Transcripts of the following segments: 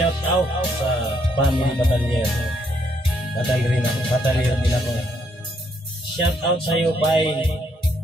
Shout out sa family batalyer. Batalyer ako. Batalyer din ako. Shout out sa iyo, Pai.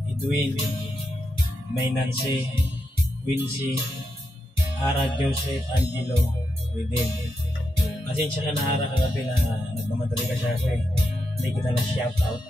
Edwin. May Nancy. Wincy. Ara Joseph Angelo. Within. Pasensya ka na Ara kagabi na nagmamadali ka siya ako eh. Hindi kita na shout out.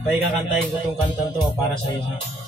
Pai, kakantahin ko tong kantang to para sa iyo.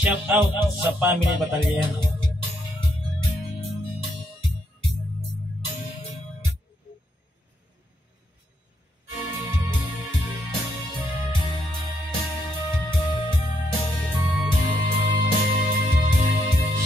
Shout out sa family batalyon.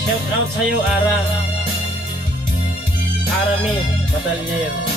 Shout out sa iyo, Ara. Arami, batalyer.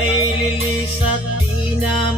Ika'y lilis at di na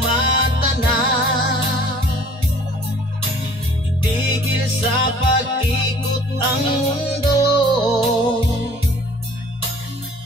Itigil sa pag-ikot ang mundo.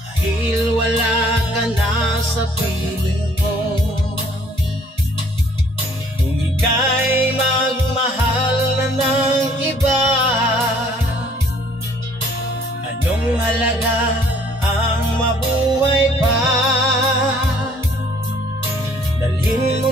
Dahil wala ka na sa piling ko. Kung ika'y magmahal na ng iba Anong halaga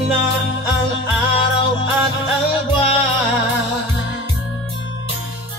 na ang araw at ang buwan.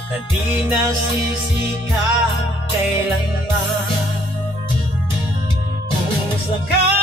Na di nasisika kailanman. Kung sakaling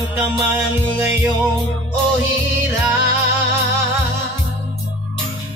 Saan ka man o hirap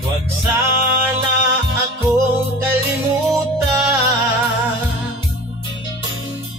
Huwag sana akong kalimutan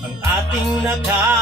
Ang ating nakaraan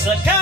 Kung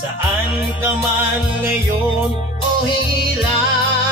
Saan ka man ngayon o hirap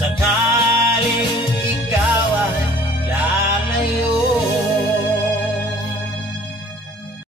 sa time.